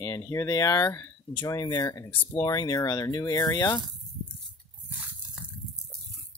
And here they are, enjoying their and exploring their other new area.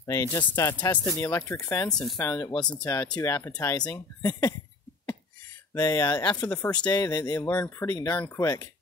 They just uh, tested the electric fence and found it wasn't uh, too appetizing. they uh, after the first day, they, they learned pretty darn quick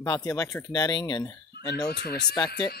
about the electric netting and and know to respect it.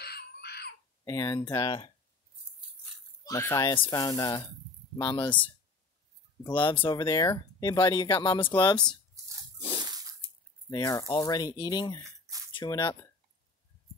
And uh, Matthias found uh, Mama's gloves over there. Hey, buddy, you got Mama's gloves? They are already eating, chewing up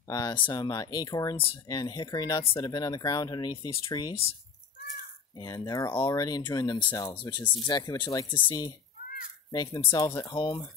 uh, some uh, acorns and hickory nuts that have been on the ground underneath these trees. And they're already enjoying themselves, which is exactly what you like to see. Making themselves at home,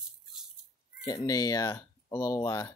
getting a, uh, a little uh,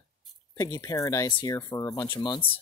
piggy paradise here for a bunch of months.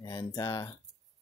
And uh,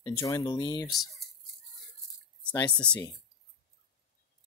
enjoying the leaves. It's nice to see.